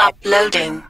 Uploading.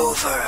Over.